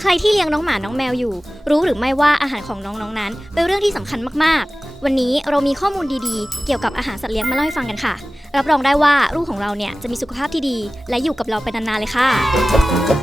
ใครที่เลี้ยงน้องหมาน้องแมวอยู่ รู้หรือไม่ว่าอาหารของน้องๆนั้น เป็นเรื่องที่สำคัญมากๆ วันนี้เรามีข้อมูลดีๆ เกี่ยวกับอาหารสัตว์เลี้ยงมาเล่าให้ฟังกันค่ะ รับรองได้ว่าลูกของเราเนี่ยจะมีสุขภาพที่ดี และอยู่กับเราไปนานๆเลยค่ะ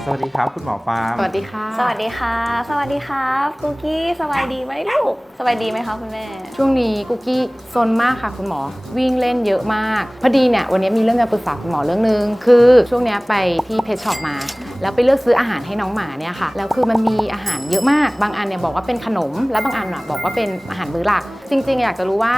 สวัสดีครับ คุณหมอฟาร์มสวัสดีค่ะ สวัสดีค่ะ สวัสดีครับกุ๊กกี้สบายดีไหมลูก สบายดีไหมคะคุณแม่ ช่วงนี้กุ๊กกี้ซนมากค่ะคุณหมอ วิ่งเล่นเยอะมาก พอดีเนี่ยวันนี้มีเรื่องจะปรึกษาคุณหมอเรื่องนึง คือช่วงเนี้ยไปที่เพชช็อปมา แล้วไปเลือกซื้ออาหารให้น้องหมาเนี่ยค่ะแล้วคือมันมีอาหารเยอะมากบางอันเนี่ยบอกว่าเป็นขนม แล้วบางอันบอกว่าเป็นอาหารมื้อหลัก จริง ๆ อยากจะรู้ว่า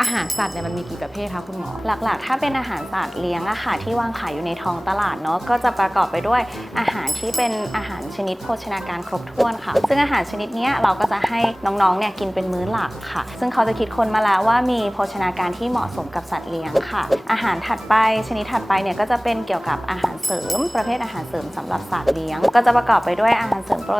อาหารสัตว์เนี่ยมันมีกี่ประเภทคะคุณหมอ หลักๆ ถ้าเป็นอาหารสัตว์เลี้ยงอะค่ะที่วางขายอยู่ในท้องตลาดเนาะก็จะประกอบไปด้วยอาหารที่เป็นอาหารชนิดโภชนาการครบถ้วนค่ะ ซึ่งอาหารชนิดนี้เราก็จะให้น้องๆเนี่ยกินเป็นมื้อหลักค่ะ ซึ่งเขาจะคิดคนมาแล้วว่ามีโภชนาการที่เหมาะสมกับสัตว์เลี้ยงค่ะ อาหารถัดไปชนิดถัดไปเนี่ยก็จะเป็นเกี่ยวกับอาหารเสริม ประเภทอาหารเสริมสำหรับสัตว์เลี้ยง ก็จะประกอบไปด้วยอาหารเสริมโปร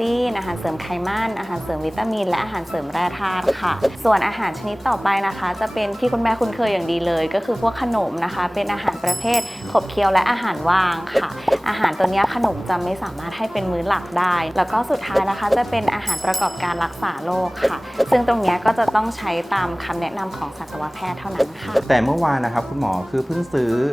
ตีนอาหารเสริมไขมันอาหารเสริมวิตามิน และอาหารเสริมแร่ธาตุค่ะ ส่วนอาหารชนิดต่อไปนะคะจะเป็นที่คุณแม่คุ้นเคยอย่างดีเลย ก็คือพวกขนมนะคะ เป็นอาหารประเภทขบเคี้ยวและอาหารว่างค่ะ อาหารตัวนี้ขนมจะไม่สามารถให้เป็นมื้อหลักได้ แล้วก็สุดท้ายนะคะ จะเป็นอาหารประกอบการรักษาโรคค่ะ ซึ่งตรงนี้ก็จะต้องใช้ตามคำแนะนำของสัตวแพทย์เท่านั้นค่ะ แต่เมื่อวานนะครับ คุณหมอคือเพิ่งซื้อ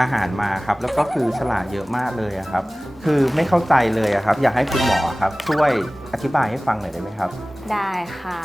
อาหารมาครับ แล้วก็คือฉลากเยอะมากเลยครับ คือไม่เข้าใจเลยครับ อยากให้คุณหมอครับช่วยอธิบายให้ฟังหน่อยได้ไหมครับ ได้ค่ะ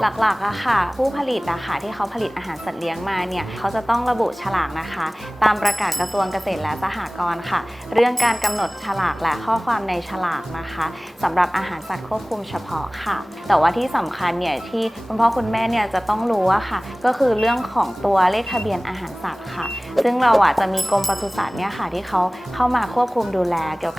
หลักๆอะค่ะ ผู้ผลิตอะค่ะที่เขาผลิตอาหารสัตว์เลี้ยงมาเนี่ยเขาจะต้องระบุฉลากนะคะ ตามประกาศกระทรวงเกษตรและสหกรณ์ค่ะ เรื่องการกำหนดฉลากและข้อความในฉลากนะคะสำหรับอาหารสัตว์ควบคุมเฉพาะค่ะ แต่ว่าที่สำคัญเนี่ยที่คุณพ่อคุณแม่เนี่ยจะต้องรู้อะค่ะ ก็คือเรื่องของตัวเลขทะเบียนอาหารสัตว์ค่ะ ซึ่งเราอะจะมีกรมปศุสัตว์เนี่ยค่ะที่เขาเข้ามาควบคุมดูแลเกี่ยว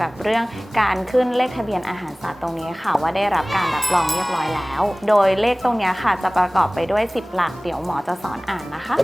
กับเรื่องการขึ้นเลขทะเบียนอาหารสัตว์ตรงนี้ค่ะว่าได้รับการรับรองเรียบร้อยแล้ว โดยเลขตรงนี้ค่ะจะประกอบไปด้วย 10 หลักเดี๋ยวหมอจะสอนอ่านนะคะ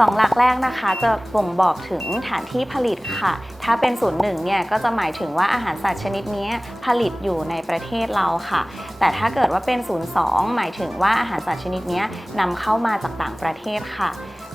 สองหลักแรกนะคะจะบ่งบอกถึงฐานที่ผลิตค่ะ ถ้าเป็นศูนย์หนึ่งเนี่ยก็จะหมายถึงว่าอาหารสัตว์ชนิดนี้ผลิตอยู่ในประเทศเราค่ะ แต่ถ้าเกิดว่าเป็นศูนย์สองหมายถึงว่าอาหารสัตว์ชนิดนี้นำเข้ามาจากต่างประเทศค่ะ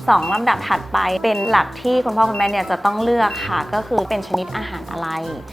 สองลำดับถัดไปเป็นหลักที่คุณพ่อคุณแม่เนี่ยจะต้องเลือกค่ะ ก็คือเป็นชนิดอาหารอะไร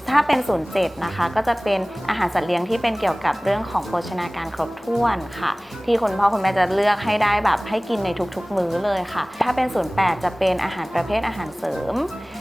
ถ้าเป็นศูนย์เจ็ดนะคะ ก็จะเป็นอาหารสัตว์เลี้ยงที่เป็นเกี่ยวกับเรื่องของโภชนาการครบถ้วนค่ะ ที่คุณพ่อคุณแม่จะเลือกให้ได้แบบให้กินในทุกๆ มื้อเลยค่ะ ถ้าเป็นศูนย์แปดจะเป็นอาหารประเภทอาหารเสริม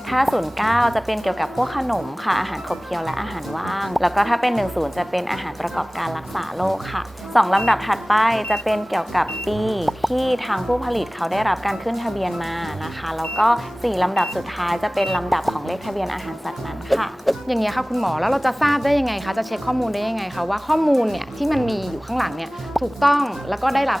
ถ้า 09 จะเป็นเกี่ยวกับพวกขนมค่ะ อาหารขบเคี้ยวและอาหารว่าง แล้วก็ถ้าเป็น 10 จะเป็นอาหารประกอบการรักษาโรคค่ะ 2 ลำดับถัดไปจะเป็นเกี่ยวกับปีที่ทางผู้ผลิตเขาได้รับการขึ้นทะเบียนมานะคะ แล้วก็ 4 ลำดับสุดท้ายจะเป็นลำดับของเลขทะเบียนอาหารสัตว์นั้นค่ะ อย่างเงี้ยค่ะคุณหมอแล้วเราจะทราบได้ยังไงคะจะเช็คข้อมูลได้ยังไงคะว่าข้อมูลเนี่ยที่มันมีอยู่ข้างหลังเนี่ยถูกต้องแล้วก็ได้รับ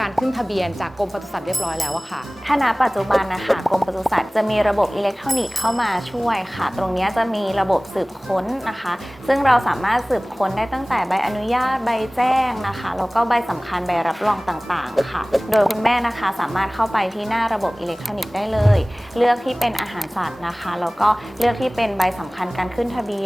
การขึ้นทะเบียนจากกรมปศุสัตว์เรียบร้อยแล้วอะค่ะ ถ้าณปัจจุบันนะคะกรมปศุสัตว์จะมีระบบอิเล็กทรอนิกส์เข้ามาช่วยค่ะ ตรงนี้จะมีระบบสืบค้นนะคะ ซึ่งเราสามารถสืบค้นได้ตั้งแต่ใบอนุญาตใบแจ้งนะคะแล้วก็ใบสำคัญใบรับรองต่างๆ ค่ะ โดยคุณแม่นะคะสามารถเข้าไปที่หน้าระบบอิเล็กทรอนิกส์ได้เลย เลือกที่เป็นอาหารสัตว์นะคะแล้วก็เลือกที่เป็นใบสำคัญการขึ้นทะเบี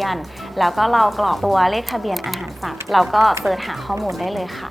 ยนแล้วก็เรากรอกตัวเลขทะเบียนอาหารสัตว์เราก็เสิร์ชหาข้อมูลได้เลยค่ะ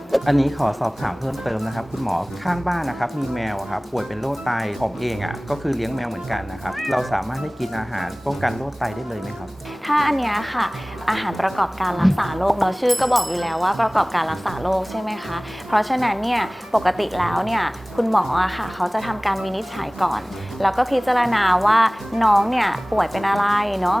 อันนี้ขอสอบถามเพิ่มเติมนะครับ คุณหมอข้างบ้านนะครับมีแมวอะครับป่วยเป็นโรคไตผมเองอะก็คือเลี้ยงแมวเหมือนกันนะครับเราสามารถให้กินอาหารป้องกันโรคไตได้เลยไหมครับ ถ้าอันเนี้ยค่ะ อาหารประกอบการรักษาโรคเนาะชื่อก็บอกอยู่แล้วว่าประกอบการรักษาโรคใช่ไหมคะ เพราะฉะนั้นเนี่ยปกติแล้วเนี่ยคุณหมออะค่ะเขาจะทำการวินิจฉัยก่อน แล้วก็พิจารณาว่าน้องเนี่ยป่วยเป็นอะไรเนาะ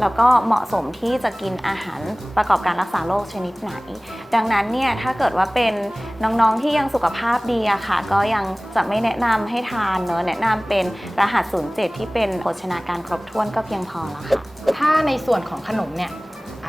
แล้วก็เหมาะสมที่จะกินอาหารประกอบการรักษาโรคชนิดไหน ดังนั้นเนี่ยถ้าเกิดว่าเป็นน้องๆที่ยังสุขภาพดีอะค่ะ ก็ยังจะไม่แนะนำให้ทานเนอะแนะนำเป็นรหัส07ที่เป็นโภชนาการครบถ้วนก็เพียงพอแล้วค่ะถ้าในส่วนของขนมเนี่ย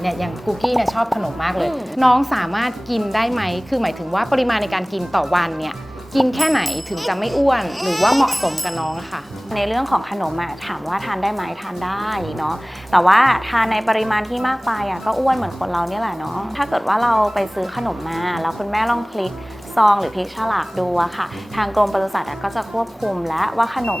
เนี่ยอย่างกุกกี้เนี่ยชอบขนมมากเลยอืมน้องสามารถกินได้ไหม คือหมายถึงว่าปริมาณในการกินต่อวันเนี่ยกินแค่ไหนถึงจะไม่อ้วนหรือว่าเหมาะสมกับน้องอะค่ะ ในเรื่องของขนมอะถามว่าทานได้ไหมทานได้เนาะแต่ว่าทานในปริมาณที่มากไปอะก็อ้วนเหมือนคนเราเนี่ยแหละเนาะถ้าเกิดว่าเราไปซื้อขนมมาแล้วคุณแม่ลองพลิก ซองหรือพลิกฉลากดูอะค่ะ ทางกรมปศุสัตว์อะก็จะควบคุมและว่าขนม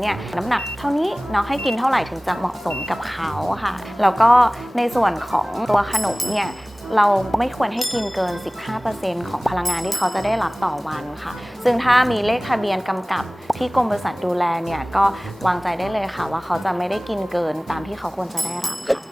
เนี่ยน้ำหนักเท่านี้เนาะให้กินเท่าไหร่ถึงจะเหมาะสมกับเขาค่ะ แล้วก็ในส่วนของตัวขนมเนี่ยเราไม่ควรให้กินเกิน 15%ของพลังงานที่เขาจะได้รับต่อวันค่ะ ซึ่งถ้ามีเลขทะเบียนกำกับที่กรมบริษัทดูแลเนี่ยก็วางใจได้เลยค่ะ ว่าเขาจะไม่ได้กินเกินตามที่เขาควรจะได้รับค่ะ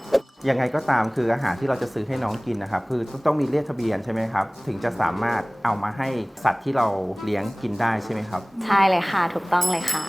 ยังไงก็ตามคืออาหารที่เราจะซื้อให้น้องกินนะครับ คือต้องมีเลขทะเบียนใช่ไหมครับ ถึงจะสามารถเอามาให้สัตว์ที่เราเลี้ยงกินได้ใช่ไหมครับ ใช่เลยค่ะ ถูกต้องเลยค่ะ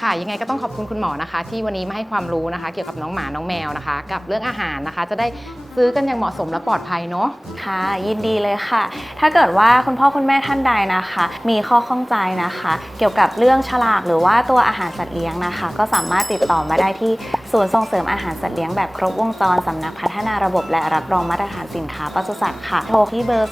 ค่ะ ยังไงก็ต้องขอบคุณคุณหมอนะคะ ที่วันนี้มาให้ความรู้นะคะ เกี่ยวกับน้องหมาน้องแมวนะคะ กับเรื่องอาหารนะคะ จะได้ ซื้อกันอย่างเหมาะสมและปลอดภัยเนาะ ค่ะ ยินดีเลยค่ะ ถ้าเกิดว่าคุณพ่อคุณแม่ท่านใดนะคะ มีข้อข้องใจนะคะ เกี่ยวกับเรื่องฉลากหรือว่าตัวอาหารสัตว์เลี้ยงนะคะ ก็สามารถติดต่อมาได้ที่ศูนย์ส่งเสริมอาหารสัตว์เลี้ยงแบบครบวงจรสำนักพัฒนาระบบและรับรองมาตรฐานสินค้าปศุสัตว์ค่ะ โทรที่เบอร์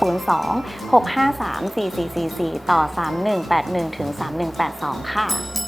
02 653 4444 ต่อ 3181ถึง3182 ค่ะ